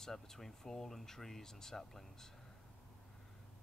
set between fallen trees and saplings.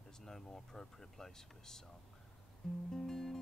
There's no more appropriate place for this song.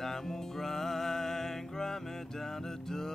Time will grind, grind me down to dust.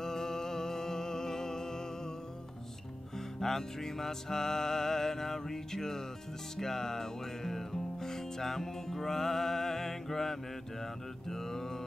I'm three miles high and I reach up to the sky. Well, time will grind, grind me down to dust.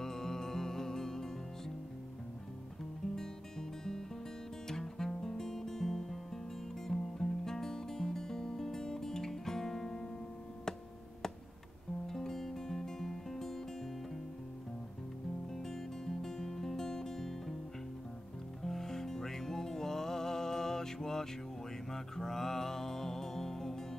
Wash, away my crown.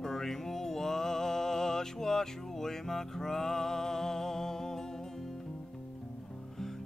Rain will wash, wash away my crown.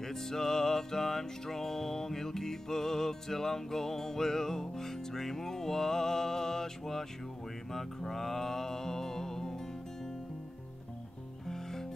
It's soft, I'm strong, it'll keep up till I'm gone. Well, rain will wash, wash away my crown.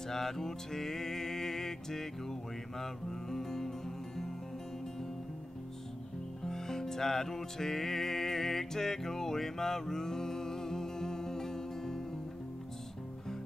Tide will take, take away my roots. Tide will take, take away my roots.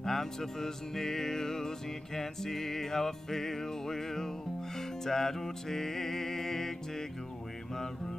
I'm tough as nails, and you can't see how I feel. Will tide will take, take away my roots.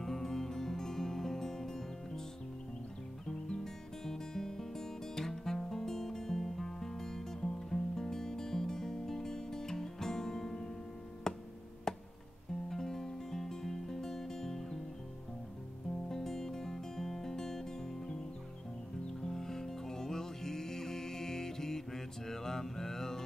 Till I melt.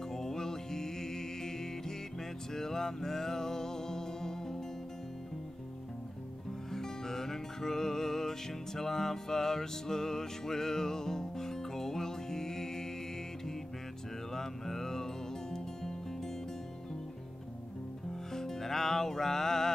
Cold will heat, heat me till I melt. Burn and crush until I'm fire as slush. Will cold will heat, heat me till I melt. Then I'll rise,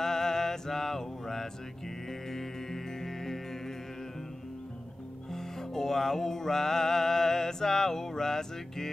Oh, I will rise, I will rise again.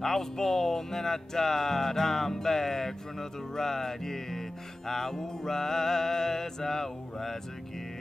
I was born, then I died. I'm back for another ride, yeah. I will rise, I will rise again.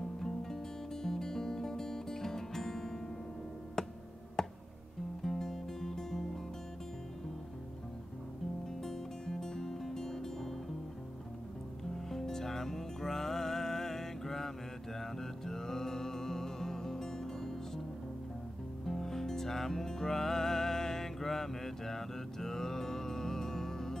Time will grind, grind me down to dust.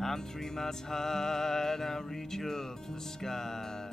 I'm three miles high and I reach up to the sky.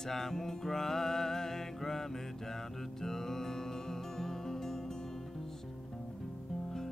Time will grind, grind me down to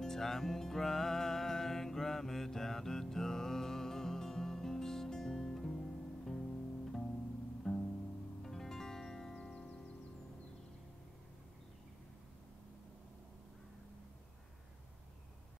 dust. Time will grind.